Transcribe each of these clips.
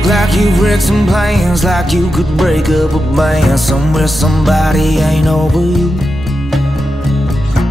look like you've read some plans Like you could break up a band. Somewhere somebody ain't over you.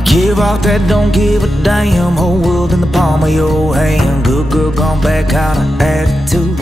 Give off that don't give a damn. Whole world in the palm of your hand. Good girl gone back kind of attitude.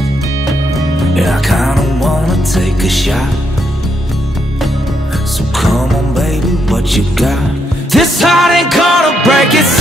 And I kinda wanna take a shot. So come on baby, what you got? This heart ain't gonna break itself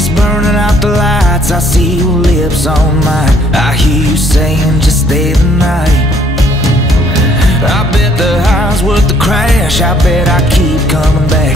I see burning out the lights. I see your lips on mine. I hear you saying just stay the night. I bet the high's worth the crash. I bet I keep coming back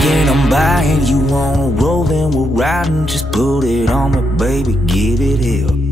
drinking, I'm buying. You wanna roll, then we're riding. Just put it on me, baby, give it hell.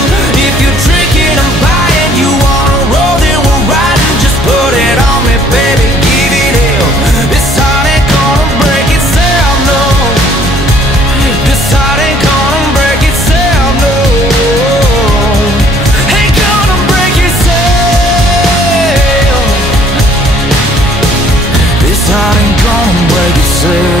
deserve